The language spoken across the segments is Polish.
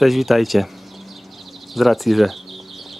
Cześć, witajcie. Z racji, że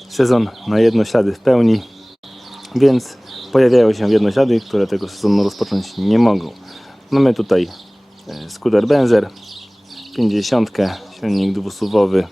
sezon ma jednoślady w pełni, więc pojawiają się jednoślady, które tego sezonu rozpocząć nie mogą. Mamy tutaj e, skuter Benzer, 50, silnik dwusuwowy.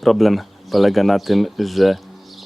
Problem polega na tym, że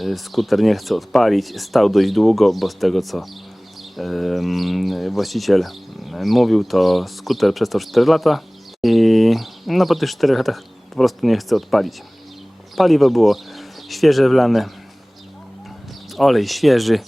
e, skuter nie chce odpalić. Stał dość długo, bo z tego co em, właściciel em, mówił, to skuter przestał 4 lata i no po tych 4 latach po prostu nie chce odpalić. Paliwo było świeże wlane, olej świeży,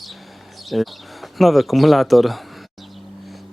y, nowy akumulator.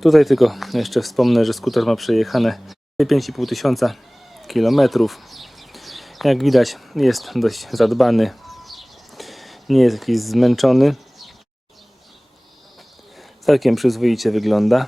Tutaj tylko jeszcze wspomnę, że skuter ma przejechane 5,5 tysiąca kilometrów. Jak widać jest dość zadbany, nie jest jakiś zmęczony. Całkiem przyzwoicie wygląda.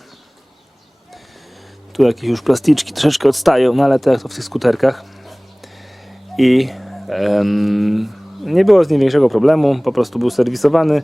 Tu jakieś już plasticzki troszeczkę odstają, no ale to jak to w tych skuterkach. I em, nie było z nim większego problemu, po prostu był serwisowany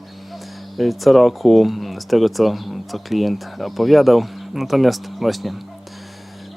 y, co roku, z tego co, co klient opowiadał. Natomiast właśnie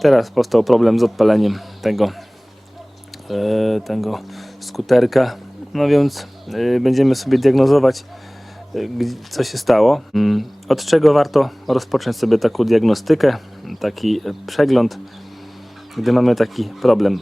teraz powstał problem z odpaleniem tego, e, tego skuterka. No więc y, będziemy sobie diagnozować y, co się stało. Mm, Od czego warto rozpocząć sobie taką diagnostykę, taki przegląd, gdy mamy taki problem.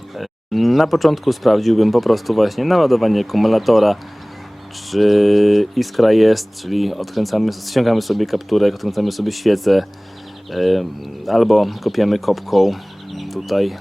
Na początku sprawdziłbym po prostu właśnie naładowanie akumulatora, czy iskra jest, czyli odkręcamy, ściągamy sobie kapturek, odkręcamy sobie świecę, albo kopiemy kopką tutaj,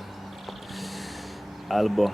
albo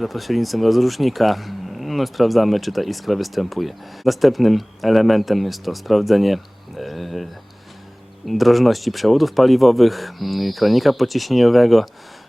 za pośrednictwem rozrusznika. No, sprawdzamy, czy ta iskra występuje. Następnym elementem jest to sprawdzenie e, drożności przewodów paliwowych, kranika pociśnieniowego,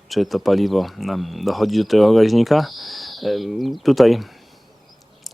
czy to paliwo nam dochodzi do tego gaźnika. Tutaj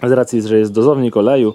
z racji, że jest dozownik oleju,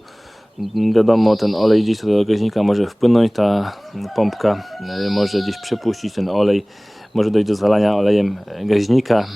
wiadomo, ten olej gdzieś do gaźnika może wpłynąć, ta pompka e, może gdzieś przepuścić ten olej, może dojść do zalania olejem gaźnika,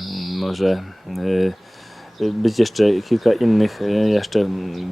może e, być jeszcze kilka innych e, jeszcze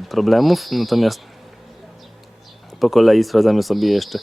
problemów, natomiast po kolei sprawdzamy sobie jeszcze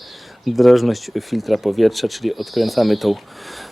drożność filtra powietrza, czyli odkręcamy tą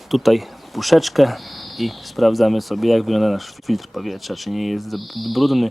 tutaj puszeczkę i sprawdzamy sobie jak wygląda nasz filtr powietrza, czy nie jest brudny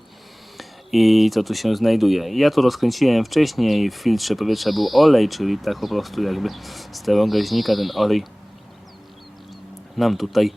i co tu się znajduje. Ja tu rozkręciłem wcześniej, w filtrze powietrza był olej, czyli tak po prostu jakby z tego gaźnika ten olej nam tutaj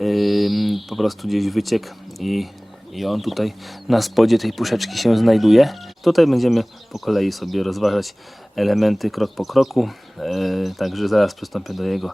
ym, po prostu gdzieś wyciekł i, i on tutaj na spodzie tej puszeczki się znajduje. Tutaj będziemy po kolei sobie rozważać elementy krok po kroku, e, także zaraz przystąpię do jego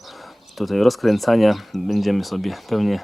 tutaj rozkręcania. Będziemy sobie pewnie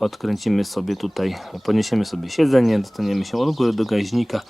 odkręcimy sobie tutaj, podniesiemy sobie siedzenie, dostaniemy się od góry do gaźnika,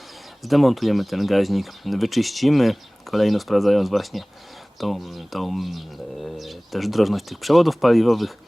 zdemontujemy ten gaźnik, wyczyścimy, kolejno sprawdzając właśnie tą, tą e, też drożność tych przewodów paliwowych.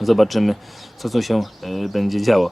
Zobaczymy, co tu się e, będzie działo.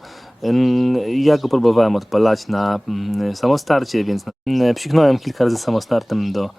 Ja go próbowałem odpalać na mm, samostarcie, więc mm, psiknąłem kilka razy samostartem do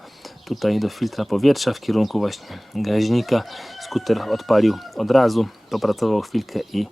tutaj do filtra powietrza w kierunku właśnie gaźnika. Skuter odpalił od razu, popracował chwilkę i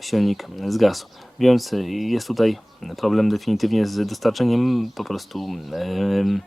silnik zgasł. Więc jest tutaj problem definitywnie z dostarczeniem po prostu em,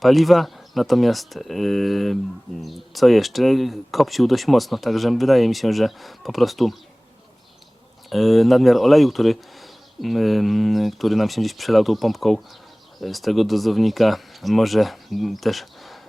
paliwa. Natomiast ym, co jeszcze? Kopcił dość mocno, także wydaje mi się, że po prostu y, nadmiar oleju, który, ym, który nam się gdzieś przelał tą pompką y, z tego dozownika, może też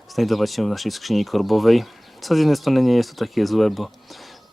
znajdować się w naszej skrzyni korbowej. Co z jednej strony nie jest to takie złe, bo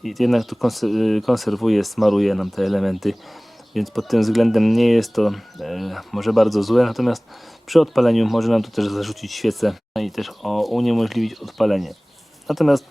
jednak to y, konserwuje, smaruje nam te elementy, więc pod tym względem nie jest to e, może bardzo złe, natomiast przy odpaleniu może nam to też zarzucić świecę i też uniemożliwić odpalenie. Natomiast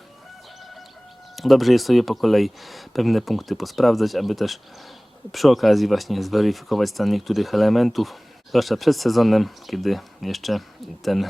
dobrze jest sobie po kolei pewne punkty posprawdzać, aby też przy okazji właśnie zweryfikować stan niektórych elementów, zwłaszcza przed sezonem, kiedy jeszcze ten e,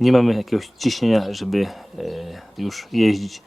nie mamy jakiegoś ciśnienia, żeby e, już jeździć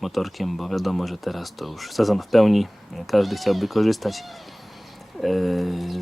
motorkiem, bo wiadomo, że teraz to już sezon w pełni, każdy chciałby korzystać e,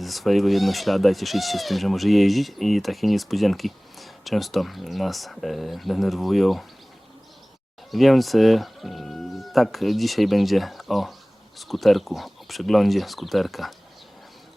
ze swojego jednoślada i cieszyć się z tym, że może jeździć i takie niespodzianki często nas denerwują. Więc tak dzisiaj będzie o skuterku, o przeglądzie skuterka.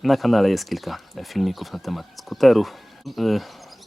Na kanale jest kilka filmików na temat skuterów. E,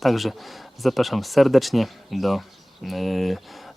Także zapraszam serdecznie do e,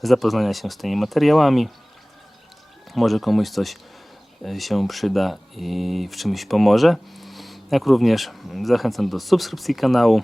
zapoznania się z tymi materiałami. Może komuś coś e, się przyda i w czymś pomoże. Jak również zachęcam do subskrypcji kanału,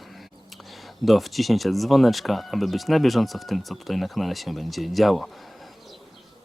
do wciśnięcia dzwoneczka, aby być na bieżąco w tym, co tutaj na kanale się będzie działo.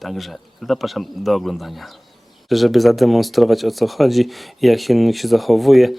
Także zapraszam do oglądania. Żeby zademonstrować o co chodzi i jak silnik się zachowuje,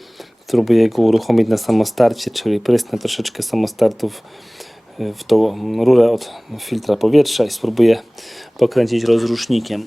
spróbuję go uruchomić na samostarcie, czyli prysnę troszeczkę samostartów y, w tą rurę od filtra powietrza i spróbuję pokręcić rozrusznikiem.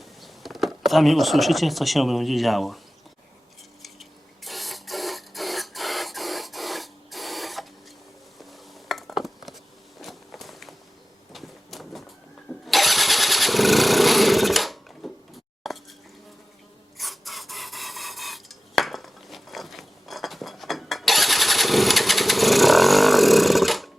Sami usłyszycie, co się będzie działo.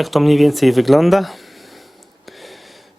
Tak to mniej więcej wygląda.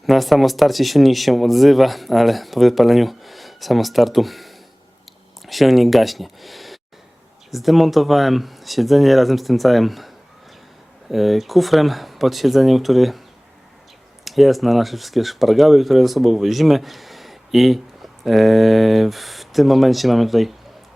Na samostarcie silnik się odzywa, ale po wypaleniu samostartu silnik gaśnie. Zdemontowałem siedzenie razem z tym całym y, kufrem pod siedzeniem, który jest na nasze wszystkie szpargały, które ze sobą wozimy i y, w tym momencie mamy tutaj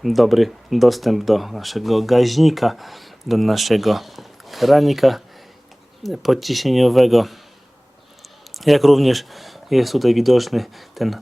dobry dostęp do naszego gaźnika, do naszego kranika podciśnieniowego. Jak również jest tutaj widoczny ten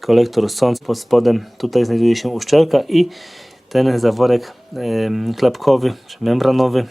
kolektor sąd pod spodem. Tutaj znajduje się uszczelka i ten zaworek klapkowy czy membranowy.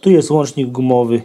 Tu jest łącznik gumowy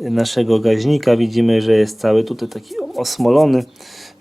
naszego gaźnika. Widzimy, że jest cały tutaj taki osmolony,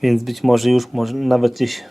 więc być może już może nawet gdzieś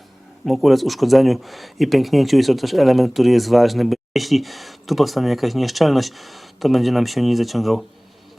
mógł ulec uszkodzeniu i pęknięciu. Jest to też element, który jest ważny, bo jeśli tu powstanie jakaś nieszczelność, to będzie nam się nie zaciągał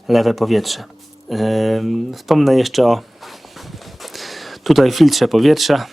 lewe powietrze. Wspomnę jeszcze o tutaj filtrze powietrza.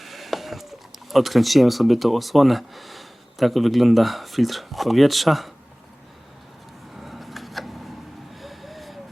Odkręciłem sobie tą osłonę. Tak wygląda filtr powietrza.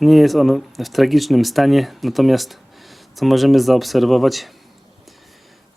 Nie jest on w tragicznym stanie, natomiast co możemy zaobserwować,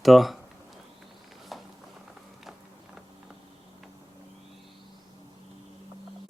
to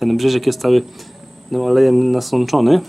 ten brzeżek jest cały no, olejem nasączony.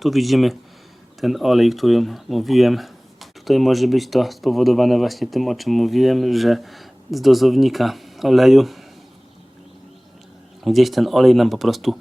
Tu widzimy ten olej, który mówiłem. Tutaj może być to spowodowane właśnie tym, o czym mówiłem, że z dozownika oleju gdzieś ten olej nam po prostu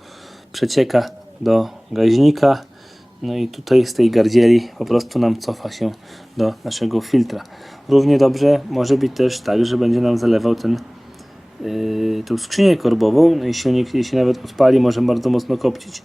przecieka do gaźnika. No i tutaj z tej gardzieli po prostu nam cofa się do naszego filtra. Równie dobrze może być też tak, że będzie nam zalewał ten tą skrzynię korbową. No i silnik, jeśli nawet odpali, może bardzo mocno kopcić.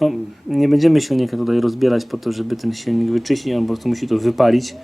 No, nie będziemy silnika tutaj rozbierać po to, żeby ten silnik wyczyścić, on po prostu musi to wypalić.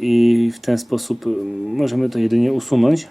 I w ten sposób ym, możemy to jedynie usunąć.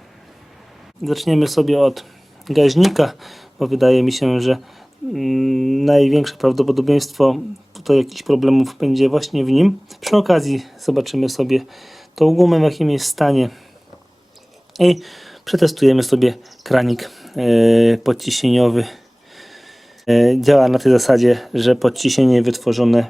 Zaczniemy sobie od gaźnika, bo wydaje mi się, że mm, największe prawdopodobieństwo tutaj jakichś problemów będzie właśnie w nim. Przy okazji zobaczymy sobie tą gumę w jakim jest stanie i przetestujemy sobie kranik e, podciśnieniowy. E, Działa na tej zasadzie, że podciśnienie wytworzone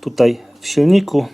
tutaj w silniku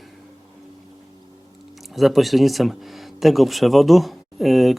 za pośrednictwem tego przewodu, e,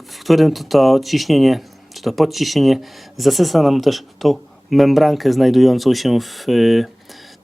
w którym to, to ciśnienie, czy to podciśnienie zasysa nam też tą membrankę znajdującą się w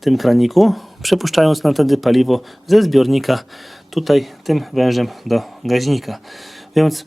tym kraniku, przepuszczając nam wtedy paliwo ze zbiornika tutaj tym wężem do gaźnika. Więc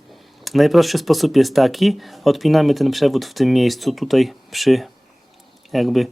najprostszy sposób jest taki, odpinamy ten przewód w tym miejscu, tutaj przy jakby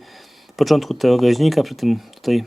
początku tego gaźnika, przy tym tutaj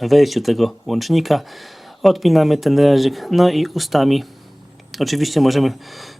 wejściu tego łącznika, odpinamy ten wężyk, no i ustami oczywiście możemy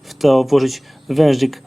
w to włożyć wężyk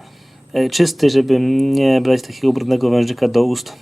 e, czysty, żeby nie brać takiego brudnego wężyka do ust.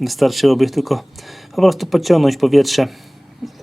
Wystarczyłoby tylko po prostu podciągnąć powietrze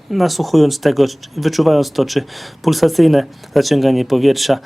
nasłuchując tego, wyczuwając to, czy pulsacyjne zaciąganie powietrza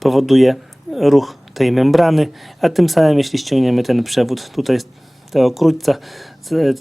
powoduje ruch tej membrany, a tym samym jeśli ściągniemy ten przewód. Tutaj tego krótca,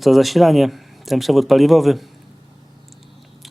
to zasilanie, ten przewód paliwowy,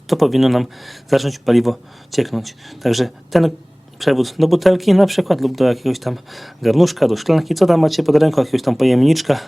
to powinno nam zacząć paliwo cieknąć. Także ten przewód do butelki na przykład lub do jakiegoś tam garnuszka, do szklanki, co tam macie pod ręką, jakiegoś tam pojemniczka,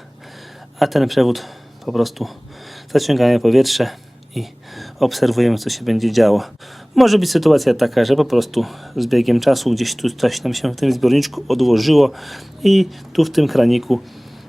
a ten przewód po prostu zaciągamy powietrze i obserwujemy, co się będzie działo. Może być sytuacja taka, że po prostu z biegiem czasu gdzieś tu coś nam się w tym zbiorniczku odłożyło i tu w tym kraniku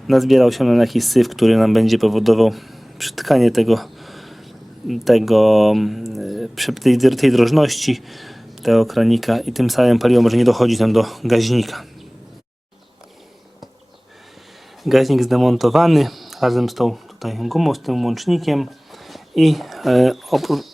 nazbierał się nam jakiś syf, który nam będzie powodował przytkanie tego tego, przy tej, tej drożności tego kranika i tym samym paliwo może nie dochodzi tam do gaźnika. Gaźnik zdemontowany razem z tą tutaj gumą, z tym łącznikiem i e,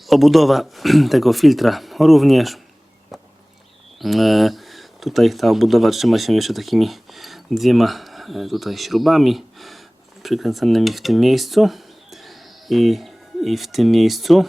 obudowa tego filtra również. E, tutaj ta obudowa trzyma się jeszcze takimi dwiema e, tutaj śrubami przykręcanymi w tym miejscu i, i w tym miejscu.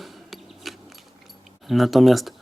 Natomiast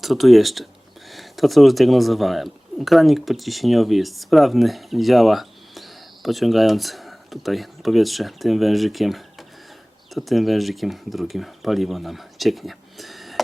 co tu jeszcze? To co już zdiagnozowałem. Kranik podciśnieniowy jest sprawny, działa pociągając tutaj powietrze tym wężykiem, to tym wężykiem drugim paliwo nam cieknie.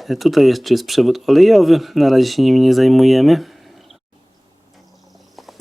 E, Tutaj jeszcze jest przewód olejowy, na razie się nim nie zajmujemy.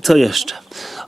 Co jeszcze?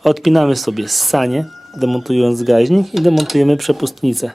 Odpinamy sobie sanie, demontując gaźnik i demontujemy przepustnicę,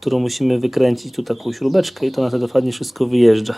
którą musimy wykręcić tu taką śrubeczkę i to na to dokładnie wszystko wyjeżdża.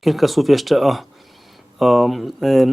Kilka słów jeszcze o, o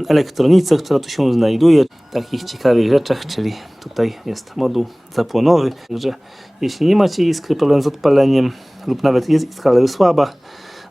elektronice, która tu się znajduje, takich ciekawych rzeczach, czyli tutaj jest moduł zapłonowy, także jeśli nie macie iskry, problem z odpaleniem lub nawet jest iskra, ale słaba,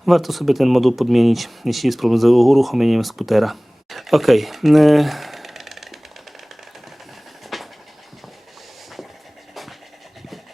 warto sobie ten moduł podmienić, jeśli jest problem z uruchomieniem skutera. Ok,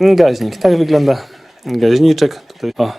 Gaźnik. Tak wygląda gaźniczek. Tutaj, o,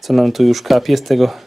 co nam tu już kapie z tego.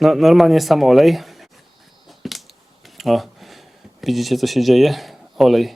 No, normalnie sam olej. O, widzicie co się dzieje? Olej.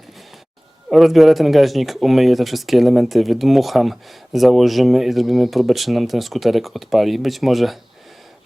Rozbiorę ten gaźnik, umyję te wszystkie elementy, wydmucham, założymy i zrobimy próbę, czy nam ten skuterek odpali. Być może,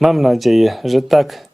mam nadzieję, że tak.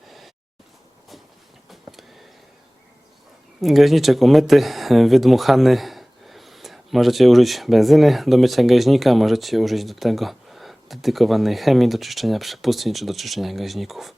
Gaźniczek umyty, wydmuchany. Możecie użyć benzyny do mycia gaźnika, możecie użyć do tego dedykowanej chemii do czyszczenia przepustnic czy do czyszczenia gaźników.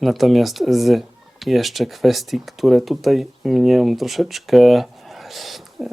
Natomiast z jeszcze kwestii, które tutaj mnie troszeczkę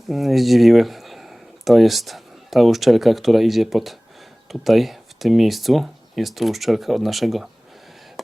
mm, zdziwiły, to jest ta uszczelka, która idzie pod tutaj, w tym miejscu. Jest to uszczelka od naszego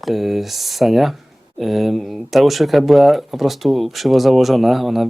yy, ssania. Ym, Ta uszczelka była po prostu krzywo założona. Ona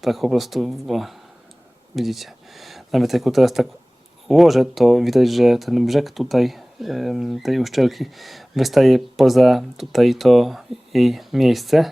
tak po prostu. O, Widzicie, nawet jak teraz tak ułożę, to widać, że ten brzeg tutaj tej uszczelki wystaje poza tutaj to jej miejsce.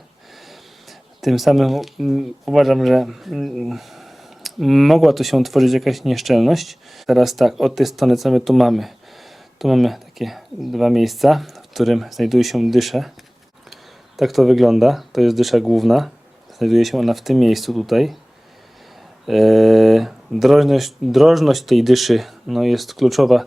Tym samym mm, uważam, że mm, mogła tu się tworzyć jakaś nieszczelność. Teraz tak, od tej strony co my tu mamy? Tu mamy takie dwa miejsca, w którym znajduje się dysze. Tak to wygląda. To jest dysza główna. Znajduje się ona w tym miejscu tutaj. E, Drożność, drożność tej dyszy no, jest kluczowa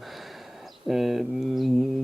e,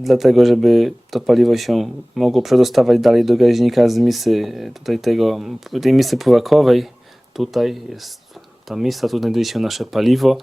dlatego, żeby to paliwo się mogło przedostawać dalej do gaźnika z misy tutaj tego, tej misy pływakowej. Tutaj jest ta misa, tu znajduje się nasze paliwo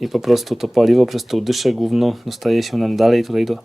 i po prostu to paliwo przez tą dyszę główną dostaje się nam dalej tutaj do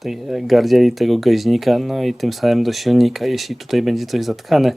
tej gardzieli tego gaźnika, no i tym samym do silnika. Jeśli tutaj będzie coś zatkane,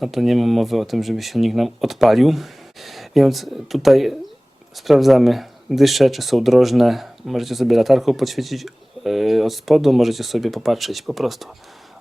no to nie ma mowy o tym, żeby silnik nam odpalił. Więc tutaj sprawdzamy dysze, czy są drożne. Możecie sobie latarką podświecić yy, od spodu, możecie sobie popatrzeć po prostu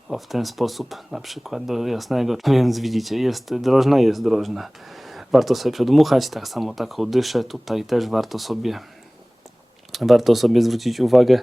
o, w ten sposób, na przykład do jasnego. Więc widzicie, jest drożna, jest drożna. Warto sobie przedmuchać, tak samo taką dyszę. Tutaj też warto sobie, warto sobie zwrócić uwagę.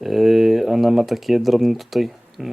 Yy, ona ma takie drobne tutaj yy,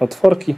otworki,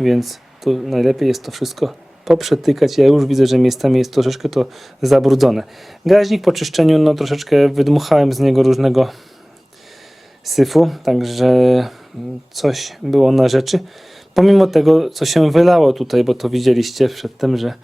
więc tu najlepiej jest to wszystko poprzetykać. Ja już widzę, że miejscami jest troszeczkę to zabrudzone. Gaźnik po czyszczeniu, no troszeczkę wydmuchałem z niego różnego syfu, także mm, coś było na rzeczy. Pomimo tego, co się wylało tutaj, bo to widzieliście przedtem, że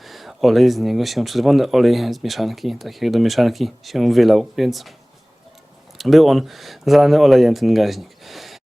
olej z niego się, czerwony olej z mieszanki, tak jak do mieszanki się wylał, więc był on zalany olejem ten gaźnik.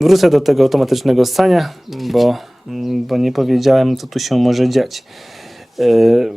Wrócę do tego automatycznego ssania, bo, mm, bo nie powiedziałem, co tu się może dziać. Yy,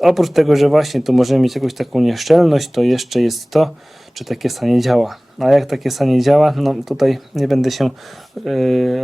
oprócz tego, że właśnie tu możemy mieć jakąś taką nieszczelność, to jeszcze jest to, czy takie sanie działa. A jak takie sanie działa, no tutaj nie będę się yy,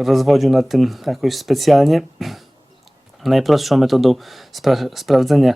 rozwodził nad tym jakoś specjalnie. Najprostszą metodą spra- sprawdzenia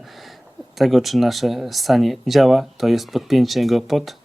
tego, czy nasze sanie działa, to jest podpięcie go pod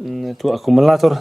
mm, tu akumulator.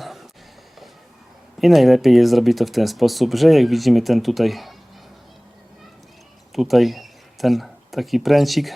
I najlepiej jest zrobić to w ten sposób, że jak widzimy ten tutaj tutaj ten taki pręcik,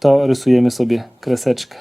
to rysujemy sobie kreseczkę.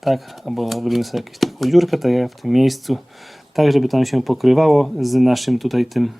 tak, albo robimy sobie jakąś taką dziurkę, tak jak w tym miejscu, tak żeby tam się pokrywało z naszym tutaj tym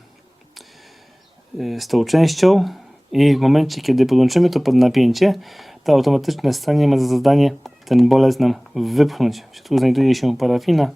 y, z tą częścią i w momencie, kiedy podłączymy to pod napięcie, to automatyczne stanie ma za zadanie ten bolec nam wypchnąć. W środku znajduje się parafina,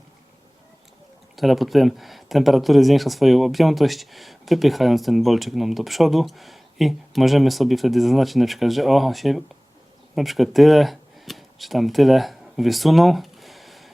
która pod wpływem temperatury zwiększa swoją objętość, wypychając ten bolczyk nam do przodu i możemy sobie wtedy zaznaczyć na przykład, że o, się na przykład tyle, czy tam tyle wysunął.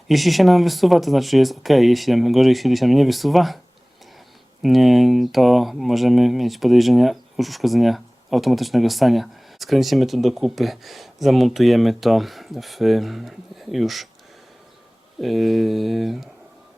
Jeśli się nam wysuwa, to znaczy jest ok. Jeśli nam gorzej, jeśli się nam nie wysuwa, to możemy mieć podejrzenia uszkodzenia automatycznego stania. Skręcimy to do kupy, zamontujemy to w już yy,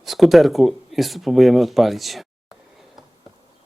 skuterku i spróbujemy odpalić.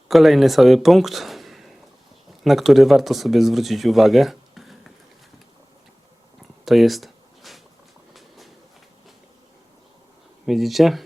Kolejny cały punkt, na który warto sobie zwrócić uwagę, to jest widzicie?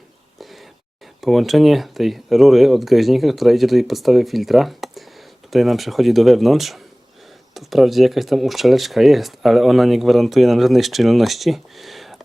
Połączenie tej rury od gaźnika, która idzie do tej podstawy filtra tutaj nam przechodzi do wewnątrz. To wprawdzie jakaś tam uszczeleczka jest, ale ona nie gwarantuje nam żadnej szczelności.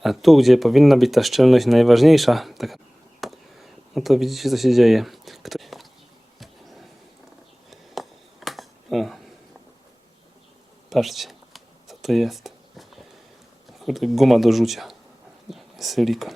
A tu, gdzie powinna być ta szczelność najważniejsza tak, no to widzicie co się dzieje o. patrzcie co to jest. Kurde, guma do rzucia. Silikon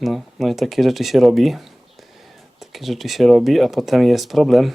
no, no i takie rzeczy się robi. Takie rzeczy się robi, a potem jest problem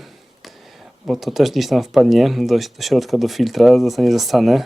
bo to też gdzieś tam wpadnie do, do środka, do filtra, zostanie zastane.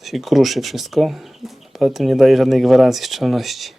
To się kruszy wszystko. Poza tym nie daje żadnej gwarancji szczelności.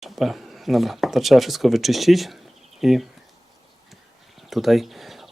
Trzeba, dobra, to trzeba wszystko wyczyścić i tutaj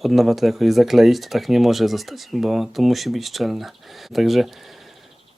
od nowa to jakoś zakleić, to tak nie może zostać, bo to musi być szczelne także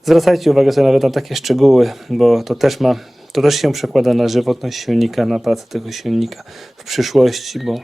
zwracajcie uwagę sobie nawet na takie szczegóły, bo to też ma to też się przekłada na żywotność silnika, na pracę tego silnika w przyszłości, bo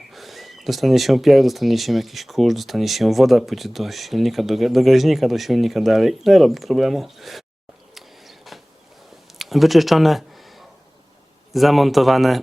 dostanie się piach, dostanie się jakiś kurz, dostanie się woda, pójdzie do silnika, do, do gaźnika, do silnika dalej i nie robi problemu. Wyczyszczone, zamontowane.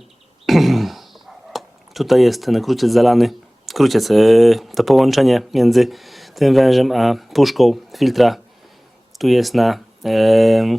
Tutaj jest ten kruciec zalany, kruciec, yy, to połączenie między tym wężem a puszką filtra. Tu jest na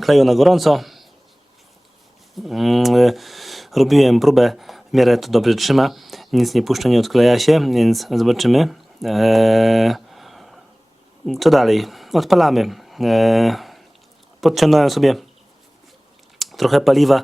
kleju na gorąco, Mm, y, robiłem próbę, w miarę to dobrze trzyma, nic nie puszcza, nie odkleja się, więc zobaczymy. Eee, co dalej? Odpalamy. Podciągnąłem sobie trochę paliwa,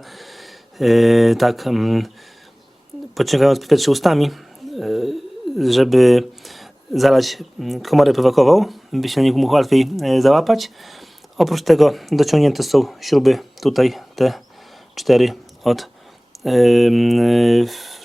tak mm, podciągając powietrze ustami, żeby zalać mm, komorę pływakową, by silnik mógł łatwiej e, załapać. Oprócz tego dociągnięte są śruby tutaj, te 4 od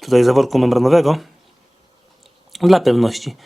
tutaj zaworku membranowego dla pewności,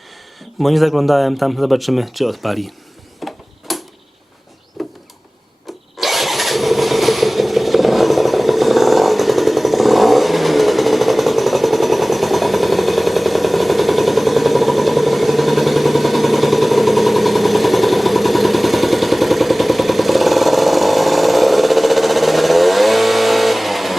bo nie zaglądałem tam, zobaczymy czy odpali.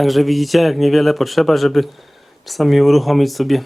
Także widzicie, jak niewiele potrzeba, żeby czasami uruchomić sobie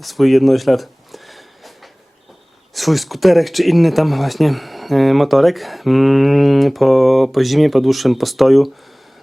swój jednoślad, swój skuterek, czy inny tam właśnie e, motorek mm, po, po zimie, po dłuższym postoju.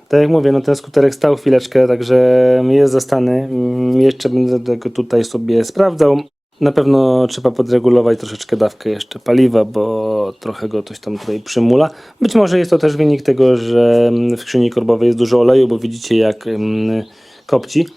Tak jak mówię, no ten skuterek stał chwileczkę, także jest zastany. Mm, Jeszcze będę tego tutaj sobie sprawdzał. Na pewno trzeba podregulować troszeczkę dawkę jeszcze paliwa, bo trochę go coś tam tutaj przymula. Być może jest to też wynik tego, że w skrzyni korbowej jest dużo oleju, bo widzicie jak mm, kopci.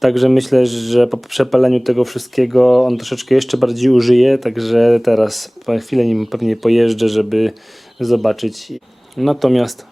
Także myślę, że po przepaleniu tego wszystkiego on troszeczkę jeszcze bardziej użyje, także teraz po chwilę nim pewnie pojeżdżę, żeby zobaczyć. Natomiast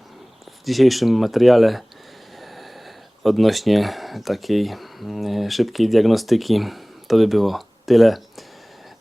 w dzisiejszym materiale odnośnie takiej mm, szybkiej diagnostyki to by było tyle.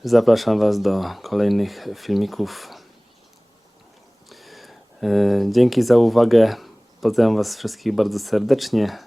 Zapraszam Was do kolejnych filmików. Yy, Dzięki za uwagę. Pozdrawiam Was wszystkich bardzo serdecznie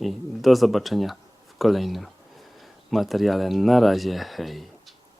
i do zobaczenia w kolejnym materiale. Na razie, hej,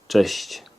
cześć.